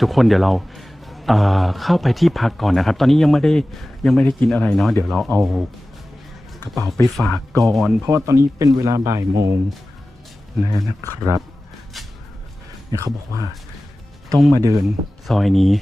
ทุกคนเดี๋ยวเราเอ่อเข้าไปที่พักก่อนนะครับ ตอนนี้ยังไม่ได้ยังไม่ได้กินอะไรเนาะเดี๋ยวเราเอากระเป๋าไปฝากก่อน เพราะว่าตอนนี้เป็นเวลาบ่ายโมงนะนะครับเนี่ยเขาบอกว่าต้องมาเดินซอยนี้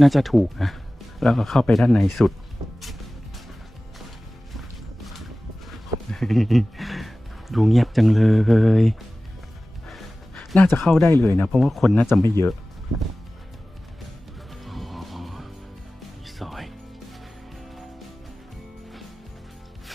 น่าจะถูกนะ แล้วก็เข้าไปด้านในสุด ดูเงียบจังเลย น่าจะเข้าได้เลยนะ เพราะว่าคนน่าจะไม่เยอะ อ๋อมีซอย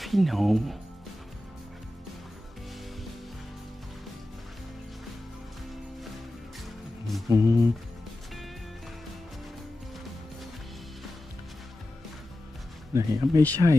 พี่น้องอืมไหนไม่ใช่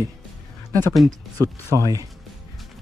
น่าจะเป็นสุดซอย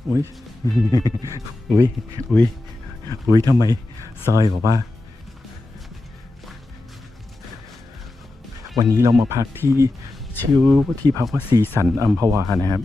อุ้ย อุ้ย อุ้ย อุ้ยทำไม ซอยบอกว่า วันนี้เรามาพักที่ชื่อที่พักว่าสีสันอัมพวานะครับ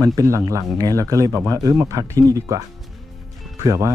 มันเป็นหลังๆไงเราก็เลยแบบว่าเออมาพักที่นี่ดีกว่า เผื่อว่า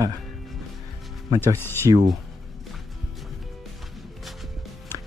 มันจะชิล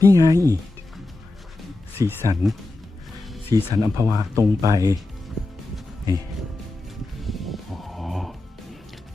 นี่ไงสีสัน สีสันอัมพวาตรงไปนี่อ๋อ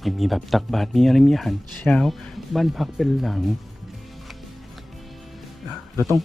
ยังมีแบบตักบาตรมีอะไรมีอาหารเช้า บ้านพักเป็นหลังเราต้อง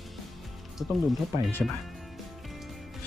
เราต้องเดินเข้าไปใช่ไหม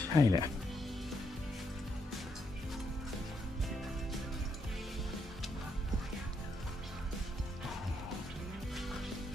ใช่แหละ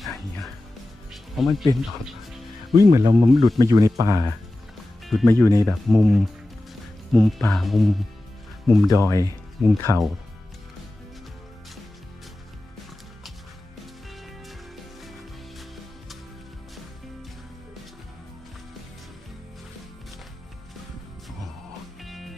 ไหนอะเพราะมันเป็นแบบวิ่งเหมือนเรามันหลุดมาอยู่ในป่า หลุดมาอยู่ในแบบมุม มุมป่ามุม มุมดอย มุมเขา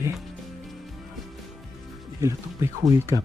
เอ๊ะเราต้องไปคุยกับ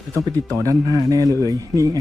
เราต้องไปติดต่อด้านหน้าแน่เลย นี่ไง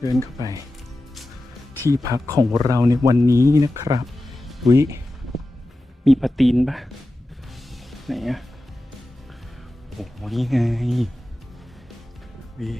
เดินเข้าไป ที่พักของเราในวันนี้นะครับวิมีปาตีนปะไหนอะโอ้โหนี่ไงวิ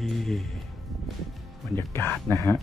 บรรยากาศนะฮะ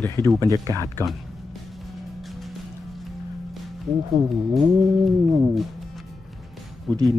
เดี๋ยวให้ดูบรรยากาศก่อน โอ้โหหูดิน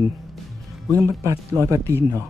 อุ้ยนั่มันปลาลอยปลาตีนเหรอ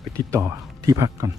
ไปติดต่อที่พักก่อน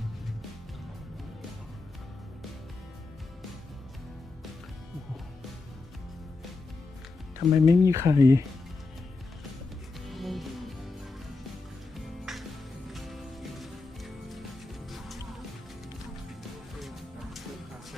ทำไมไม่มีใคร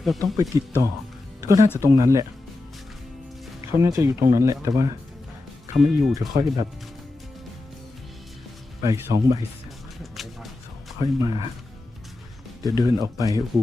เราต้องไปติดต่อ ก็น่าจะตรงนั้นแหละ เขาน่าจะอยู่ตรงนั้นแหละ แต่ว่าเขาไม่อยู่จะค่อยแบบใบสองใบสองค่อยมา เดี๋ยวเดินออกไปโอ้โห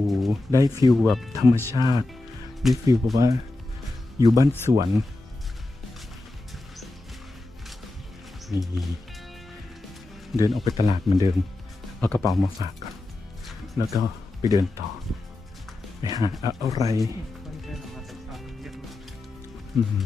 ได้ฟิลแบบธรรมชาติ ได้ฟิลแบบว่าอยู่บ้านสวนนี่เดินออกไปตลาดเหมือนเดิม เอากระเป๋ามาฝากก่อน แล้วก็ไปเดินต่อ ไปหาอะไร อืม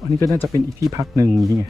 อันนี้ก็น่าจะเป็นอีกที่พักหนึ่งนี่ไง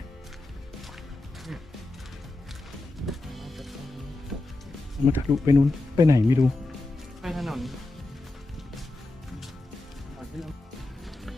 มาทะลุไปนู้นไปไหนไม่รู้ ไปถนน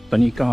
ตอนนี้ก็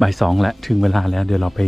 บ่ายสองแล้วถึงเวลาแล้ว เดี๋ยวเราไป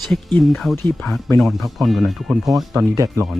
เช็คอินเข้าที่พักไปนอนพักผ่อนก่อนนะทุกคนเพราะว่าตอนนี้แดดร้อน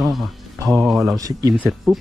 ก็พอเราเช็คอินเสร็จปุ๊บ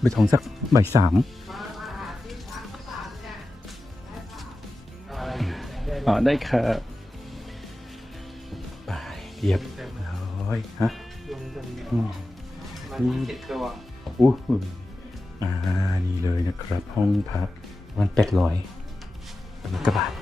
ไปท้องสักบ่ายสาม อ๋อได้ครับไปเรียบร้อยฮะรวมกันอืมมันเจ็ดตัวอู้หูอ่านี่เลยนะครับ ห้องพักวันแปดร้อยกระบาท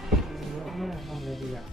ห้องเลยดีอะ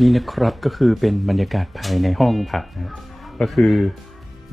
นี่นะครับก็คือเป็นบรรยากาศภายในห้องพักนะก็คือ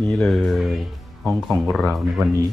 นี่เลยห้องของเราในวันนี้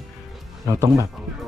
เราต้องแบบสองตัว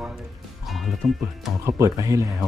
เราต้องเปิด อ๋อเขาเปิดไว้ให้แล้ว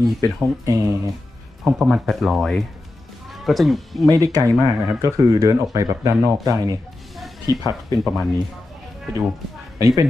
นี่เป็นห้องแอร์ห้องประมาณ 800 ก็จะอยู่ไม่ได้ไกลมากนะครับ ก็คือเดินออกไปแบบด้านนอกได้เนี่ย ที่พักเป็นประมาณนี้ ไปดู อันนี้เป็น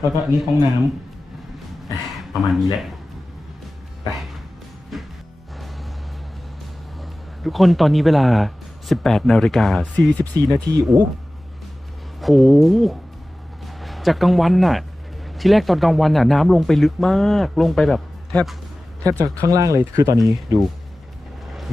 แล้วก็อันนี้ห้องน้ำประมาณนี้แหละ ไปทุกคนตอนนี้เวลา 18 นาฬิกา 44 นาทีโอ้โห จากกลางวันน่ะ ที่แรกตอนกลางวันน่ะน้ำลงไปลึกมาก ลงไปแบบแทบแทบจะข้างล่างเลยคือตอนนี้ดู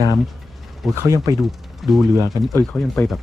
น้ำโอ้ยเขายังไปดูดูเรือกัน เอ้ยเขายังไปแบบ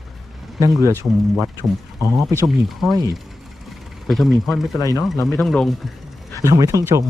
นั่งเรือชมวัดชม อ๋อ ไปชมหิ่งห้อย ไปชมหิ่งห้อยไม่เป็นไรเนาะเราไม่ต้องลง เราไม่ต้องชม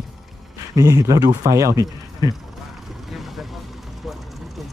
นี่เราดูไฟเอานี่เนี่ยมันจะต้องควรที่จุ่ม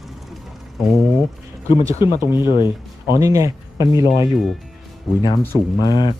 โอ้คือมันจะขึ้นมาตรงนี้เลย อ๋อนี่ไง มันมีรอยอยู่อุ้ยน้ำสูงมาก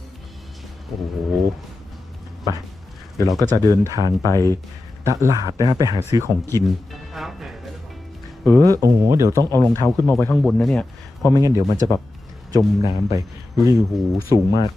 โอ้ ดี๋ยวเราก็จะเดินทางไปตลาดนะครับไปหาซื้อของกินรองเท้าหายไปหรือเปล่าเออโอ้โหเดี๋ยวต้องเอารองเท้าขึ้นมาไว้ข้างบนนะเนี่ยเพราะไม่งั้นเดี๋ยวมันจะแบบจมน้ำไปดูดิโอ้โหสูงมาก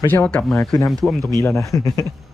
ไม่ใช่ว่ากลับมาคือน้ำท่วมตรงนี้แล้วนะ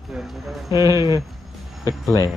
เดินไม่ได้เออแปลก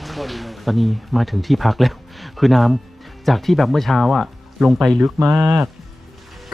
ข้างบนเลยๆตอนนี้มาถึงที่พักแล้ว คือน้ำจากที่แบบเมื่อเช้าอะลงไปลึกมาก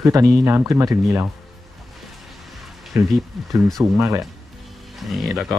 คือตอนนี้น้ำขึ้นมาถึงนี้แล้ว ถึงที่ถึงสูงมากเลยอะ นี่แล้วก็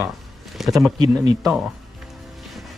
ก็จะมากินอันนี้ต่อ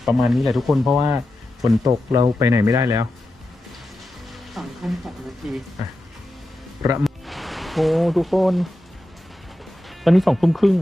ประมาณนี้แหละทุกคนเพราะว่าฝนตกเราไปไหนไม่ได้แล้วสองทุ่มหกนาทีประมาณโอ้ทุกคน ตอนนี้สองทุ่มครึ่ง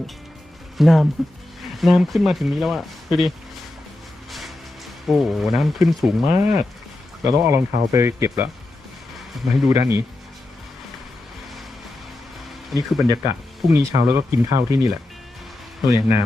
น้ำน้ำขึ้นมาถึงนี้แล้วอะดูดิโอ้โหน้ำขึ้นสูงมาก เราต้องเอารองเท้าไปเก็บแล้วมาให้ดูด้านนี้ อันนี้คือบรรยากาศพรุ่งนี้เช้าแล้วก็กินข้าวที่นี่แหละ โอ้เนี่ยน้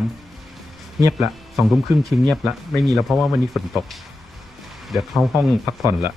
ำเงียบละสองทุ่มครึ่งชิ้นเงียบละไม่มีแล้วเพราะว่าวันนี้ฝนตก เดี๋ยวเข้าห้องพักผ่อนละ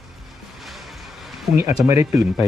พรุ่งนี้อาจจะไม่ได้ตื่นไป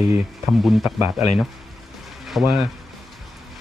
ทำบุญตักบาตรอะไรเนาะเพราะว่า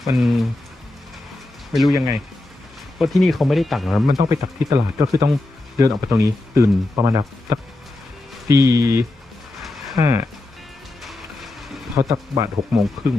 มันไม่รู้ยังไงเพราะที่นี่เขาไม่ได้ตักนะมันต้องไปตักที่ตลาดก็คือต้องเดินออกไปตรงนี้ ตื่นประมาณแบบตักตีห้าเขาตักบาตรหกโมงครึ่ง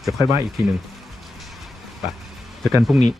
เดี๋ยวค่อยว่าอีกทีหนึ่ง เจอกันพรุ่งนี้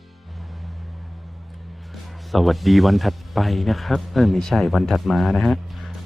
สวัสดีวันถัดไปนะครับ เออไม่ใช่วันถัดมานะฮะ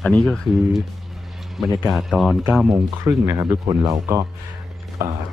อันนี้ก็คือบรรยากาศตอน9โมงครึ่งนะครับ ทุกคนเราก็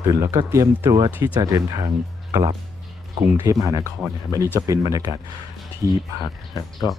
ตื่นแล้วก็เตรียมตัวที่จะเดินทางกลับกรุงเทพมหานครนะครับอันนี้จะเป็นบรรยากาศที่พักนะครับก็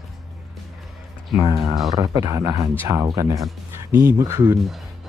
มารับประทานอาหารเช้ากันนะครับ นี่เมื่อคืน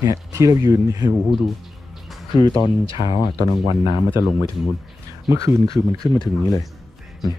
เนี่ยที่เรายืนเนี่ยโอ้โหดู คือตอนเช้าอะตอนกลางวันน้ำมันจะลงไปถึงนู้น เมื่อคืนคือมันขึ้นมาถึงนี้เลยนี่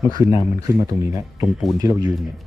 เมื่อคืนน้ำมันขึ้นมาตรงนี้แล้วตรงปูนที่เรายืนเนี่ย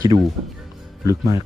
คิดดูลึกมาก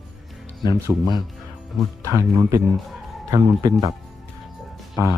น้ำสูงมากโอ้ทางนู้นเป็นทางนู้นเป็นแบบป่า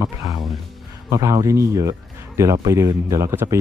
มะพร้าวนะมะพร้าวที่นี่เยอะ เดี๋ยวเราไปเดิน เดี๋ยวเราก็จะไป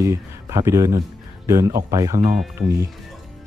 พาไปเดินนู่นเดินออกไปข้างนอกตรงนี้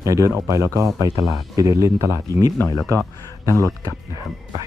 เดี๋ยวเดินออกไปแล้วก็ไปตลาดไปเดินเล่นตลาดอีกนิดหน่อย แล้วก็นั่งรถกลับนะครับไป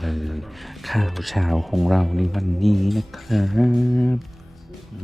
เลยข้าวเช้าของเราในวันนี้นะครับอ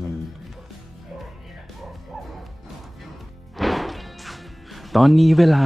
ตอนนี้เวลา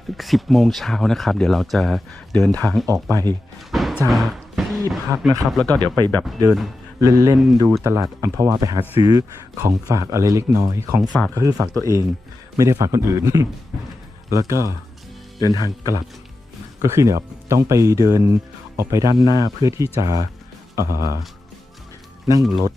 10 โมงเช้านะครับ เดี๋ยวเราจะเดินทางออกไปจากที่พักนะครับ แล้วก็เดี๋ยวไปแบบเดินเล่นๆดูตลาดอัมพวาไปหาซื้อของฝากอะไรเล็กน้อย ของฝากก็คือฝากตัวเอง ไม่ได้ฝากคนอื่น แล้วก็เดินทางกลับ ก็คือเดี๋ยวต้องไปเดิน ออกไปด้านหน้าเพื่อที่จะนั่งรถ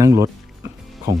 นั่งรถของ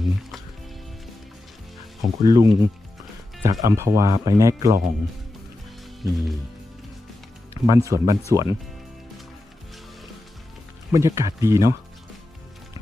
ของคุณลุงจากอัมพวาไปแม่กลองนี่บ้านสวนบ้านสวน บรรยากาศดีเนาะ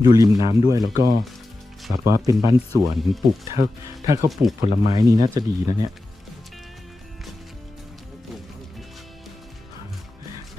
อยู่ริมน้ำด้วยแล้วก็แบบว่าเป็นบ้านสวนปลูกถ้าถ้าเขาปลูกผลไม้นี่น่าจะดีนะเนี่ย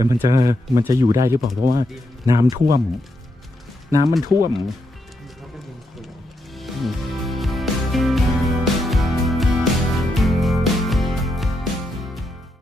แต่มันจะมันจะอยู่ได้หรือเปล่าเพราะว่า น้ำท่วม น้ำมันท่วม